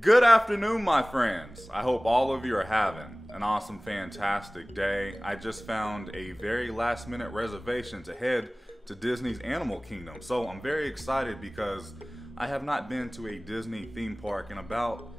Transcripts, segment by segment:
Good afternoon, my friends. I hope all of you are having an awesome, fantastic day. I just found a very last minute reservation to head to Disney's Animal Kingdom. So I'm very excited because I have not been to a Disney theme park in about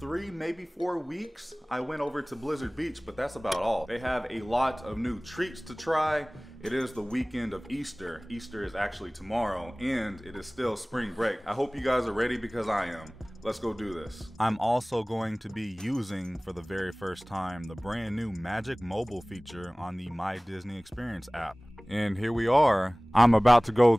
three, maybe four weeks. I went over to Blizzard Beach, but that's about all. They have a lot of new treats to try. It is the weekend of Easter. Easter is actually tomorrow, and it is still spring break. I hope you guys are ready because I am. Let's go do this. I'm also going to be using for the very first time the brand new Magic Mobile feature on the My Disney Experience app. And here we are. I'm about to go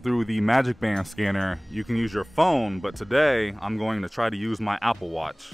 through the Magic Band scanner. You can use your phone, but today I'm going to try to use my Apple Watch.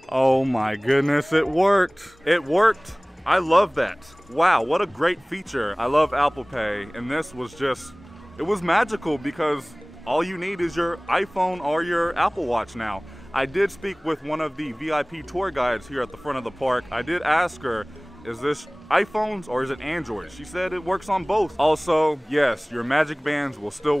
Oh my goodness, it worked. It worked. I love that. Wow, what a great feature. I love Apple Pay, and this was just, it was magical because all you need is your iPhone or your Apple Watch now. I did speak with one of the VIP tour guides here at the front of the park. I did ask her, is this iPhones or is it Android? She said it works on both. Also, yes, your Magic Bands will still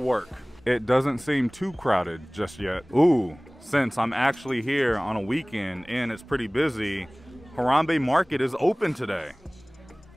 work. It doesn't seem too crowded just yet. Ooh, since I'm actually here on a weekend and it's pretty busy, Harambe Market is open today.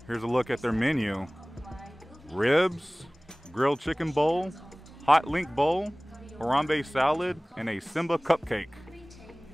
Here's a look at their menu. Ribs, grilled chicken bowl, hot link bowl, harambe salad, and a Simba cupcake.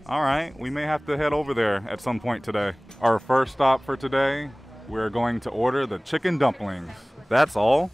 All right, we may have to head over there at some point today. Our first stop for today, we're going to order the chicken dumplings. That's all.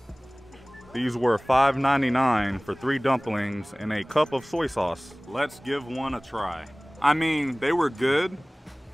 These were $5.99 for three dumplings and a cup of soy sauce. Let's give one a try. I mean, they were good.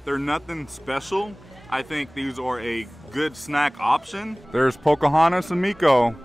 They're nothing special. I think these are a good snack option. There's Pocahontas and Meeko.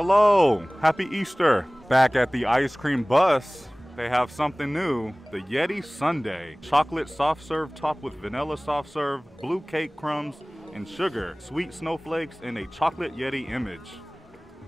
Hello, happy Easter. Back at the ice cream bus, they have something new, the Yeti Sundae. Chocolate soft serve topped with vanilla soft serve, blue cake crumbs, and sugar, sweet snowflakes, and a chocolate Yeti image.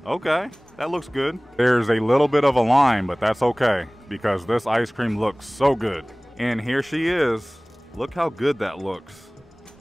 Okay, that looks good. There's a little bit of a line, but that's okay because this ice cream looks so good. And here she is. Look how good that looks.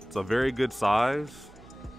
It's a very good size.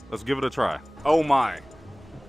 Let's give it a try. Oh my,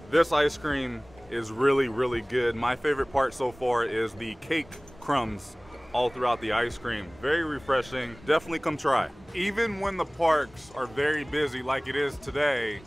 this ice cream is really, really good. My favorite part so far is the cake crumbs all throughout the ice cream. Very refreshing. Definitely come try. Even when the parks are very busy like it is today,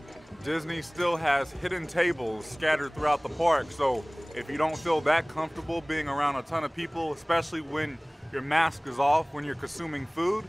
Disney still has hidden tables scattered throughout the park. So if you don't feel that comfortable being around a ton of people, especially when your mask is off when you're consuming food,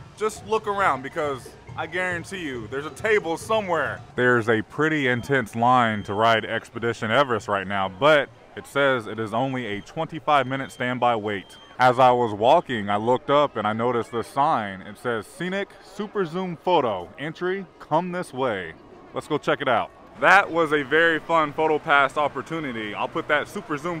just look around because I guarantee you, there's a table somewhere. There's a pretty intense line to ride Expedition Everest right now, but it says it is only a 25 minute standby wait. As I was walking, I looked up and I noticed the sign. It says Scenic Super Zoom Photo. Entry, come this way. Let's go check it out. That was a very fun photo pass opportunity. I'll put that super zoom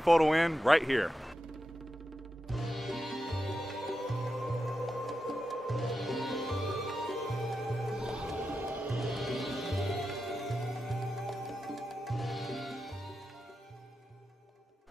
photo in right here.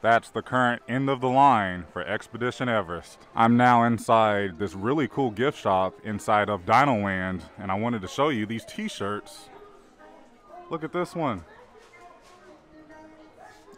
That's the current end of the line for Expedition Everest. I'm now inside this really cool gift shop inside of Dinoland, and I wanted to show you these t-shirts. Look at this one.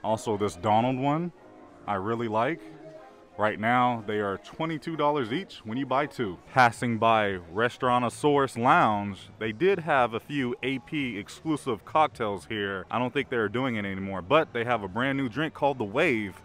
Also this Donald one, I really like. Right now, they are $22 each when you buy two. Passing by Restaurantosaurus Lounge, they did have a few AP exclusive cocktails here. I don't think they're doing it anymore, but they have a brand new drink called The Wave.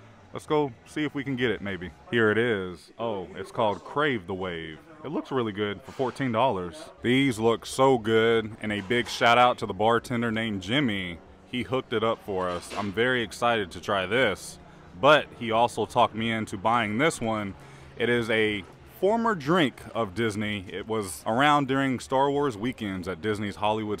Let's go see if we can get it maybe. Here it is. Oh, it's called Crave the Wave. It looks really good for $14. These look so good, and a big shout out to the bartender named Jimmy. He hooked it up for us. I'm very excited to try this but he also talked me into buying this one. It is a former drink of Disney. It was around during Star Wars weekends at Disney's Hollywood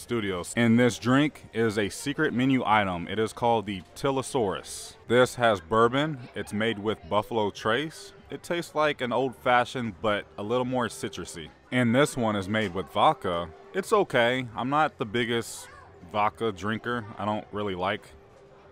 Studios. And this drink is a secret menu item. It is called the Tillosaurus. This has bourbon. It's made with Buffalo Trace. It tastes like an old fashioned, but a little more citrusy. And this one is made with vodka. It's okay. I'm not the biggest vodka drinker. I don't really like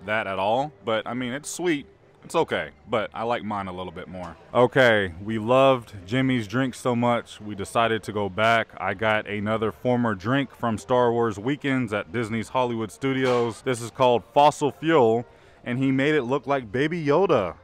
that at all. But I mean, it's sweet. It's okay, but I like mine a little bit more. Okay, we loved Jimmy's drink so much, we decided to go back. I got another former drink from Star Wars Weekends at Disney's Hollywood Studios. This is called Fossil Fuel, and he made it look like Baby Yoda.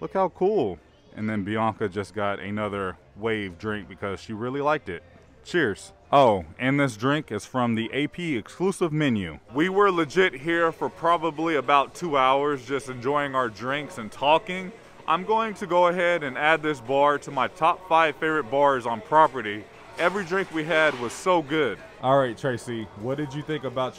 Look how cool. And then Bianca just got another wave drink because she really liked it. Cheers. Oh, and this drink is from the AP exclusive menu. We were legit here for probably about two hours just enjoying our drinks and talking. I'm going to go ahead and add this bar to my top five favorite bars on property. Every drink we had was so good. All right, Tracy, what did you think about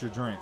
your drink?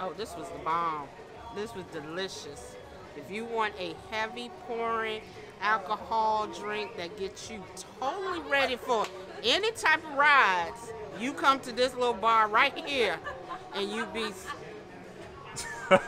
Oh, this was the bomb. This was delicious. If you want a heavy pouring alcohol drink that gets you totally ready for any type of rides, you come to this little bar right here and you be.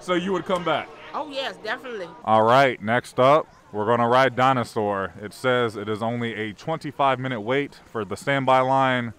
so you would come back? Oh, yes, definitely. All right, next up, we're going to ride Dinosaur. It says it is only a 25 minute wait for the standby line.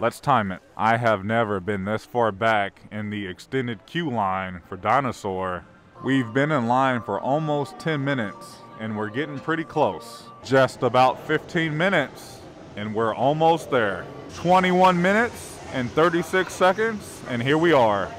Let's time it. I have never been this far back in the extended queue line for Dinosaur. We've been in line for almost 10 minutes and we're getting pretty close. Just about 15 minutes and we're almost there. 21 minutes and 36 seconds and here we are.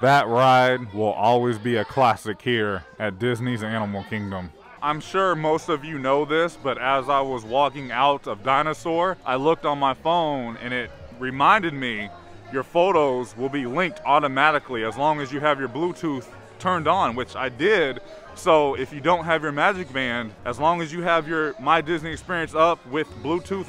That ride will always be a classic here at Disney's Animal Kingdom. I'm sure most of you know this, but as I was walking out of Dinosaur, I looked on my phone and it reminded me your photos will be linked automatically as long as you have your Bluetooth turned on, which I did. So if you don't have your Magic Band, as long as you have your My Disney Experience up with Bluetooth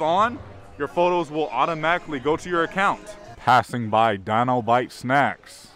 on, your photos will automatically go to your account. Passing by Dino Bite Snacks.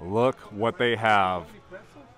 Look what they have.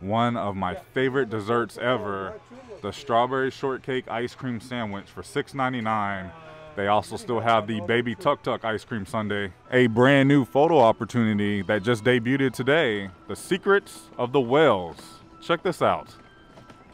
One of my favorite desserts ever, the strawberry shortcake ice cream sandwich for $6.99. They also still have the Baby Tuk Tuk ice cream sundae. A brand new photo opportunity that just debuted today, The Secrets of the Whales. Check this out.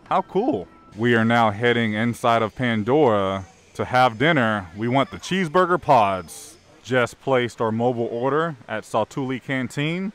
How cool. We are now heading inside of Pandora to have dinner. We want the cheeseburger pods. Just placed our mobile order at Satu'li Canteen.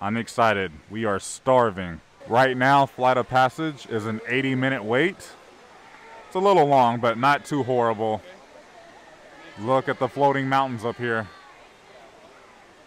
I'm excited. We are starving. Right now, Flight of Passage is an 80 minute wait. It's a little long, but not too horrible. Look at the floating mountains up here.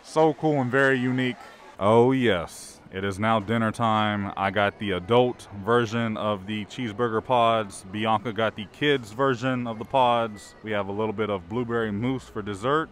So cool and very unique. Oh yes, it is now dinner time. I got the adult version of the cheeseburger pods. Bianca got the kids version of the pods. We have a little bit of blueberry mousse for dessert.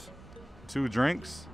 Two drinks.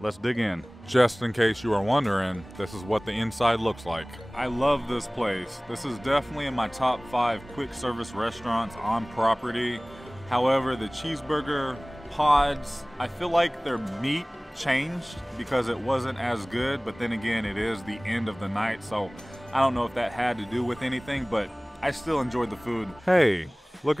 Let's dig in. Just in case you are wondering, this is what the inside looks like. I love this place. This is definitely in my top five quick service restaurants on property. However, the cheeseburger pods, I feel like their meat changed because it wasn't as good, but then again, it is the end of the night, so I don't know if that had to do with anything, but I still enjoyed the food. Hey, look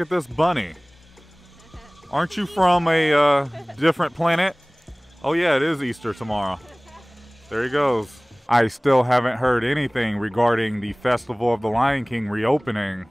at this bunny. Aren't you from a uh, different planet? Oh yeah, it is Easter tomorrow. There he goes. I still haven't heard anything regarding the Festival of the Lion King reopening.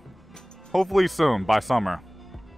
Hopefully soon, by summer.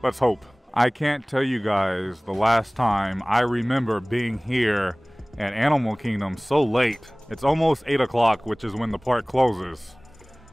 Let's hope. I can't tell you guys the last time I remember being here at Animal Kingdom so late. It's almost 8 o'clock, which is when the park closes.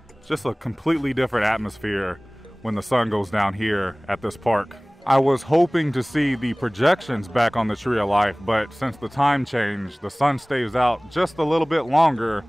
It's just a completely different atmosphere when the sun goes down here at this park. I was hoping to see the projections back on the Tree of Life, but since the time changed, the sun stays out just a little bit longer,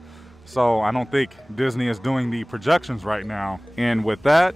so I don't think Disney is doing the projections right now. And with that,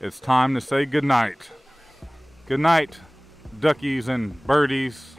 it's time to say goodnight. Good night, duckies and birdies.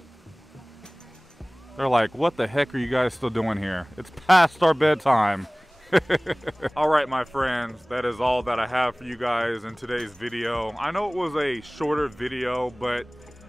They're like, what the heck are you guys still doing here? It's past our bedtime. all right, my friends, that is all that I have for you guys in today's video. I know it was a shorter video, but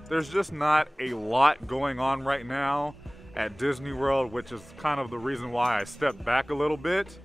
there's just not a lot going on right now at Disney World, which is kind of the reason why I stepped back a little bit.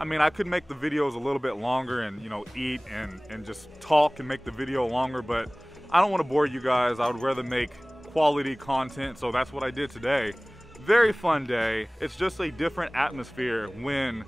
I mean, I could make the videos a little bit longer and, you know, eat and, and just talk and make the video longer, but I don't want to bore you guys. I would rather make quality content, so that's what I did today. Very fun day. It's just a different atmosphere when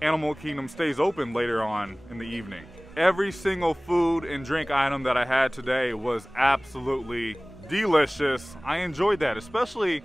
Animal Kingdom stays open later on in the evening. Every single food and drink item that I had today was absolutely delicious. I enjoyed that, especially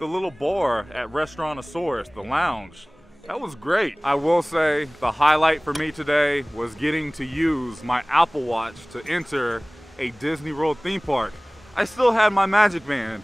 the little bar at Restaurantosaurus, the lounge. That was great. I will say the highlight for me today was getting to use my Apple Watch to enter a Disney World theme park. I still had my Magic Band.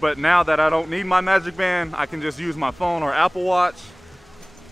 But now that I don't need my Magic Band, I can just use my phone or Apple Watch.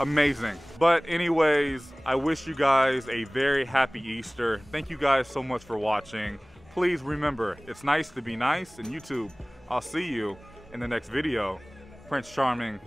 Amazing. But anyways, I wish you guys a very happy Easter. Thank you guys so much for watching. Please remember, it's nice to be nice, and YouTube, I'll see you in the next video. Prince Charming,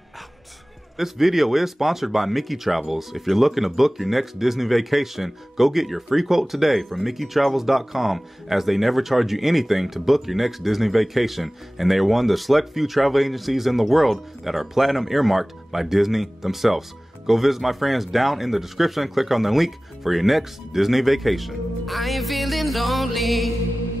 out. This video is sponsored by Mickey Travels. If you're looking to book your next Disney vacation, go get your free quote today from MickeyTravels.com as they never charge you anything to book your next Disney vacation. And they are one of the select few travel agencies in the world that are platinum earmarked by Disney themselves. Go visit my friends down in the description. Click on the link for your next Disney vacation. I ain't feeling lonely,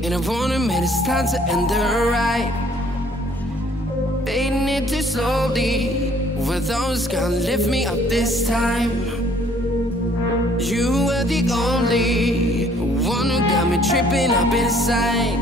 it's time to end the ride. Fading slowly. Were those gonna lift me up this time? You were the only one who got me tripping up inside.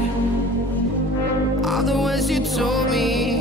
All the words you told me,